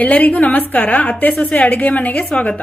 ಎಲ್ಲರಿಗೂ ನಮಸ್ಕಾರ. ಅತ್ತೆ ಸೊಸೆ ಅಡಿಗೆ ಮನೆಗೆ ಸ್ವಾಗತ.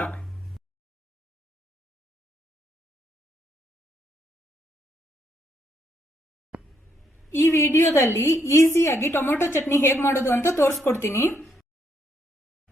ಈ ವಿಡಿಯೋದಲ್ಲಿ ಈಸಿಯಾಗಿ ಟೊಮೊಟೊ ಚಟ್ನಿ ಹೇಗೆ ಮಾಡೋದು ಅಂತ ತೋರಿಸ್ಕೊಡ್ತೀನಿ.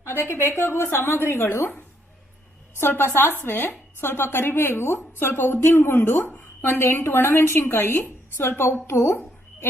ಅದಕ್ಕೆ ಬೇಕಾಗುವ ಸಾಮಗ್ರಿಗಳು, ಸ್ವಲ್ಪ ಸಾಸಿವೆ, ಸ್ವಲ್ಪ ಕರಿಬೇವು, ಸ್ವಲ್ಪ ಉದ್ದಿನ ಗುಂಡು, ಒಂದು ಎಂಟು ಒಣಮೆಣಸಿನ್ಕಾಯಿ, ಸ್ವಲ್ಪ ಉಪ್ಪು,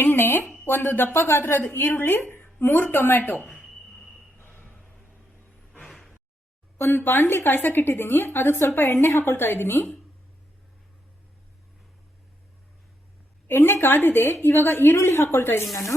ಎಣ್ಣೆ, ಒಂದು ದಪ್ಪ ಗಾತ್ರದ ಈರುಳ್ಳಿ, ಮೂರು ಟೊಮ್ಯಾಟೊ. ಒಂದು ಬಾಂಡ್ಲಿ ಕಾಯ್ಸಕ್ಕಿಟ್ಟಿದ್ದೀನಿ ಅದಕ್ಕೆ ಸ್ವಲ್ಪ ಎಣ್ಣೆ ಹಾಕೊಳ್ತಾ ಇದ್ದೀನಿ. ಎಣ್ಣೆ ಕಾದಿದೆ. ಇವಾಗ ಈರುಳ್ಳಿ ಹಾಕೊಳ್ತಾ ಇದ್ದೀನಿ ನಾನು.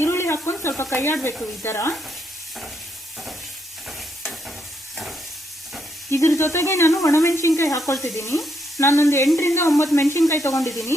ಈರುಳ್ಳಿ ಹಾಕೊಂಡು ಸ್ವಲ್ಪ ಕೈಯಾಡಬೇಕು ಈ ತರ. ಇದ್ರ ಜೊತೆಗೆ ನಾನು ಒಣಮೆಣಸಿನ್ಕಾಯಿ ಹಾಕೊಳ್ತಿದ್ದೀನಿ. ನಾನೊಂದು ಎಂಟರಿಂದ ಒಂಬತ್ತು ಮೆಣಸಿನ್ಕಾಯಿ ತಗೊಂಡಿದ್ದೀನಿ.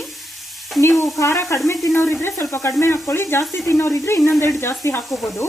ನೀವು ಖಾರ ಕಡಿಮೆ ತಿನ್ನೋರಿದ್ರೆ ಸ್ವಲ್ಪ ಕಡಿಮೆ ಹಾಕೊಳ್ಳಿ ಜಾಸ್ತಿ ತಿನ್ನೋರಿದ್ರೆ ಇನ್ನೊಂದೆರಡು ಜಾಸ್ತಿ ಹಾಕೋಬಹುದು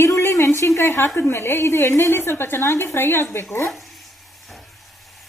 ಈರುಳ್ಳಿ ಮೆಣಸಿನ್ಕಾಯಿ ಹಾಕಿದ್ಮೇಲೆ ಇದು ಎಣ್ಣೆಲಿ ಸ್ವಲ್ಪ ಚೆನ್ನಾಗಿ ಫ್ರೈ ಆಗಬೇಕು.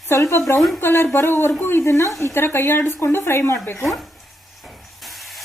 ಸ್ವಲ್ಪ ಬ್ರೌನ್ ಕಲರ್ ಬರೋವರೆಗೂ ಇದನ್ನ ಈ ತರ ಕೈ ಆಡಿಸ್ಕೊಂಡು ಫ್ರೈ ಮಾಡಬೇಕು.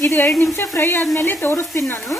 ಇದು ಎರಡು ನಿಮಿಷ ಫ್ರೈ ಆದಮೇಲೆ ತೋರಿಸ್ತೀನಿ ನಾನು.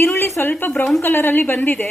ಈರುಳ್ಳಿ ಸ್ವಲ್ಪ ಬ್ರೌನ್ ಕಲರ್ ಅಲ್ಲಿ ಬಂದಿದೆ.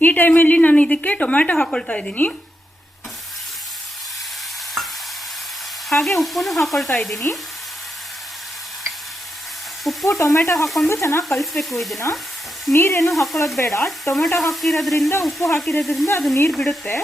ಈ ಟೈಮಲ್ಲಿ ನಾನು ಇದಕ್ಕೆ ಟೊಮ್ಯಾಟೊ ಹಾಕೊಳ್ತಾ ಇದ್ದೀನಿ. ಹಾಗೆ ಉಪ್ಪನ್ನು ಹಾಕೊಳ್ತಾ ಇದ್ದೀನಿ. ಉಪ್ಪು, ಟೊಮೆಟೊ ಹಾಕೊಂಡು ಚೆನ್ನಾಗಿ ಕಲಿಸ್ಬೇಕು ಇದನ್ನು. ನೀರೇನು ಹಾಕೊಳ್ಳೋದು ಬೇಡ. ಟೊಮೆಟೊ ಹಾಕಿರೋದ್ರಿಂದ, ಉಪ್ಪು ಹಾಕಿರೋದ್ರಿಂದ ಅದು ನೀರು ಬಿಡುತ್ತೆ.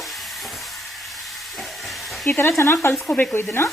ಈ ಥರ ಚೆನ್ನಾಗಿ ಕಲಿಸ್ಕೋಬೇಕು ಇದನ್ನು.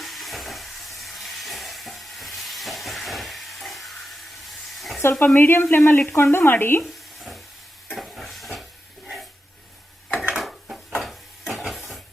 ಸ್ವಲ್ಪ ಮೀಡಿಯಂ ಫ್ಲೇಮಲ್ಲಿ ಇಟ್ಕೊಂಡು ಮಾಡಿ.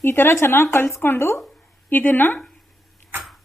ಈ ಥರ ಚೆನ್ನಾಗಿ ಕಲಿಸ್ಕೊಂಡು ಇದನ್ನ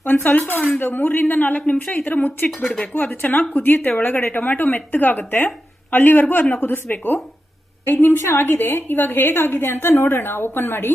ಒಂದು ಸ್ವಲ್ಪ ಒಂದು ಮೂರರಿಂದ ನಾಲ್ಕು ನಿಮಿಷ ಈ ಥರ ಮುಚ್ಚಿಟ್ಬಿಡಬೇಕು. ಅದು ಚೆನ್ನಾಗಿ ಕುದಿಯುತ್ತೆ. ಒಳಗಡೆ ಟೊಮ್ಯಾಟೊ ಮೆತ್ತಗಾಗುತ್ತೆ. ಅಲ್ಲಿವರೆಗೂ ಅದನ್ನ ಕುದಿಸ್ಬೇಕು. ಐದು ನಿಮಿಷ ಆಗಿದೆ. ಇವಾಗ ಹೇಗಾಗಿದೆ ಅಂತ ನೋಡೋಣ. ಓಪನ್ ಮಾಡಿ.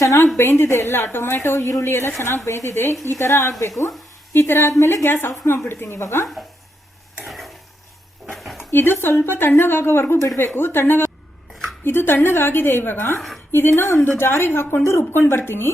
ಚೆನ್ನಾಗಿ ಬೇಂದಿದೆ ಎಲ್ಲ. ಟೊಮ್ಯಾಟೊ, ಈರುಳ್ಳಿ ಎಲ್ಲ ಚೆನ್ನಾಗಿ ಬೇಂದಿದೆ ಈ ತರ ಆಗಬೇಕು. ಈ ತರ ಆದಮೇಲೆ ಗ್ಯಾಸ್ ಆಫ್ ಮಾಡ್ಬಿಡ್ತೀನಿ ಇವಾಗ. ಇದು ಸ್ವಲ್ಪ ತಣ್ಣಗಾಗೋವರೆಗೂ ಬಿಡಬೇಕು. ತಣ್ಣಗ ಇದು ತಣ್ಣಗಾಗಿದೆ ಇವಾಗ. ಇದನ್ನ ಒಂದು ಜಾರಿಗೆ ಹಾಕೊಂಡು ರುಬ್ಕೊಂಡು ಬರ್ತೀನಿ.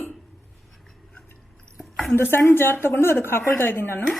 ಒಂದು ಸಣ್ಣ ಜಾರ್ ತಗೊಂಡು ಅದಕ್ಕೆ ಹಾಕೊಳ್ತಾ ಇದ್ದೀನಿ ನಾನು.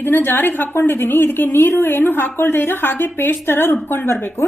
ಇದನ್ನ ಜಾರಿಗೆ ಹಾಕೊಂಡಿದ್ದೀನಿ. ಇದಕ್ಕೆ ನೀರು ಏನು ಹಾಕೊಳ್ದೇ ಇರೋ ಹಾಗೆ ಪೇಸ್ಟ್ ತರ ರುಬ್ಕೊಂಡು ಬರಬೇಕು.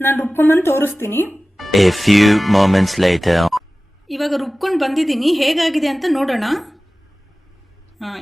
ನಾನು ರುಬ್ಕೊಂಬಂದು ತೋರಿಸ್ತೀನಿ. ಇವಾಗ ರುಬ್ಕೊಂಡು ಬಂದಿದ್ದೀನಿ. ಹೇಗಾಗಿದೆ ಅಂತ ನೋಡೋಣ.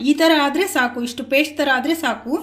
ಈ ತರ ಆದ್ರೆ ಸಾಕು. ಇಷ್ಟು ಪೇಸ್ಟ್ ತರ ಆದ್ರೆ ಸಾಕು.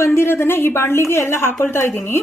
ಬಂದಿರೋದನ್ನ ಈ ಬಾಣಲಿಗೆ ಎಲ್ಲ ಹಾಕೊಳ್ತಾ ಇದ್ದೀನಿ.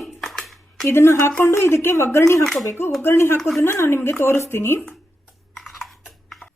ಇದನ್ನು ಹಾಕೊಂಡು ಇದಕ್ಕೆ ಒಗ್ಗರಣೆ ಹಾಕೋಬೇಕು. ಒಗ್ಗರಣೆ ಹಾಕೋದನ್ನ ನಾನು ನಿಮಗೆ ತೋರಿಸ್ತೀನಿ.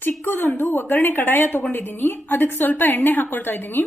ಚಿಕ್ಕದೊಂದು ಒಗ್ಗರಣೆ ಕಡಾಯ ತಗೊಂಡಿದ್ದೀನಿ. ಅದಕ್ಕೆ ಸ್ವಲ್ಪ ಎಣ್ಣೆ ಹಾಕೊಳ್ತಾ ಇದ್ದೀನಿ.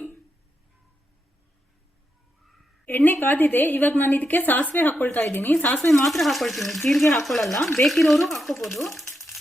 ಎಣ್ಣೆ ಕಾದಿದೆ. ಇವಾಗ ನಾನು ಇದಕ್ಕೆ ಸಾಸಿವೆ ಹಾಕೊಳ್ತಾ ಇದ್ದೀನಿ. ಸಾಸಿವೆ ಮಾತ್ರ ಹಾಕೊಳ್ತೀನಿ. ಜೀರಿಗೆ ಹಾಕೊಳ್ಳಲ್ಲ ಬೇಕಿರೋರು ಹಾಕೋಬಹುದು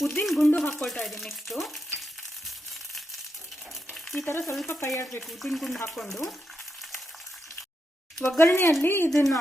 ಉದ್ದಿನ ಗುಂಡು ಹಾಕೊಳ್ತಾ ಇದ್ದೀನಿ ನೆಕ್ಸ್ಟು ಈ ತರ ಸ್ವಲ್ಪ ಕೈ ಆಡಬೇಕು ಉದ್ದಿನ ಗುಂಡು ಹಾಕೊಂಡು. ಒಗ್ಗರಣೆಯಲ್ಲಿ ಇದನ್ನ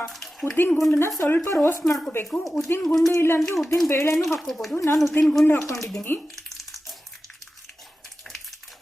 ಉದ್ದಿನ ಗುಂಡನ್ನ ಸ್ವಲ್ಪ ರೋಸ್ಟ್ ಮಾಡ್ಕೋಬೇಕು. ಉದ್ದಿನ ಗುಂಡು ಇಲ್ಲ ಅಂದ್ರೆ ಉದ್ದಿನ ಬೇಳೆನೂ ಹಾಕೋಬಹುದು ನಾನು ಉದ್ದಿನ ಗುಂಡು ಹಾಕೊಂಡಿದ್ದೀನಿ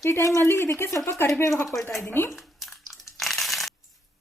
ಈ ಟೈಮಲ್ಲಿ ಇದಕ್ಕೆ ಸ್ವಲ್ಪ ಕರಿಬೇವು ಹಾಕೊಳ್ತಾ ಇದ್ದೀನಿ.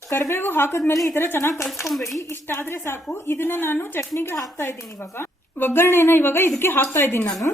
ಕರಿಬೇವು ಹಾಕಿದ್ಮೇಲೆ ಈ ತರ ಚೆನ್ನಾಗಿ ಕಲ್ಸ್ಕೊಂಬೇಡಿ. ಇಷ್ಟಾದ್ರೆ ಸಾಕು. ಇದನ್ನ ನಾನು ಚಟ್ನಿಗೆ ಹಾಕ್ತಾ ಇದ್ದೀನಿ ಇವಾಗ. ಒಗ್ಗರಣೆನ ಇವಾಗ ಇದಕ್ಕೆ ಹಾಕ್ತಾ ಇದ್ದೀನಿ ನಾನು.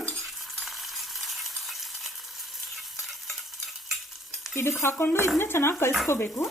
ಇದಕ್ಕೆ ಹಾಕೊಂಡು ಇದನ್ನ ಚೆನ್ನಾಗಿ ಕಲ್ಸ್ಕೋಬೇಕು.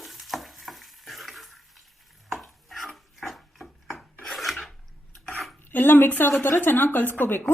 ಎಲ್ಲ ಮಿಕ್ಸ್ ಆಗೋ ತರ ಚೆನ್ನಾಗಿ ಕಲ್ಸ್ಕೋಬೇಕು.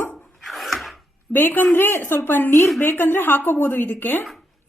ಬೇಕಂದ್ರೆ ಸ್ವಲ್ಪ ನೀರ್ ಬೇಕಂದ್ರೆ ಹಾಕೋಬಹುದು ಇದಕ್ಕೆ.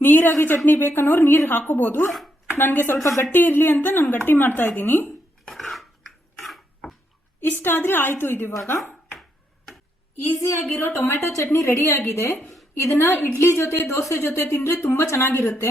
ನೀರಾಗಿ ಚಟ್ನಿ ಬೇಕನ್ನೋರು ನೀರು ಹಾಕೋಬಹುದು ನನಗೆ ಸ್ವಲ್ಪ ಗಟ್ಟಿ ಇರಲಿ ಅಂತ ನಾನು ಗಟ್ಟಿ ಮಾಡ್ತಾ ಇದ್ದೀನಿ. ಇಷ್ಟಾದರೆ ಆಯ್ತು ಇದು ಇವಾಗ ಈಸಿಯಾಗಿರೋ ಟೊಮೆಟೊ ಚಟ್ನಿ ರೆಡಿ ಆಗಿದೆ. ಇದನ್ನ ಇಡ್ಲಿ ಜೊತೆ, ದೋಸೆ ಜೊತೆ ತಿಂದ್ರೆ ತುಂಬಾ ಚೆನ್ನಾಗಿರುತ್ತೆ.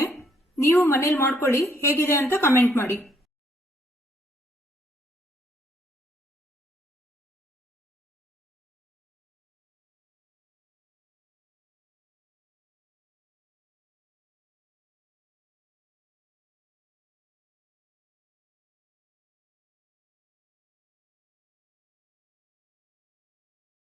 ನೀವು ಮನೇಲಿ ಮಾಡ್ಕೊಳ್ಳಿ. ಹೇಗಿದೆ ಅಂತ ಕಮೆಂಟ್ ಮಾಡಿ.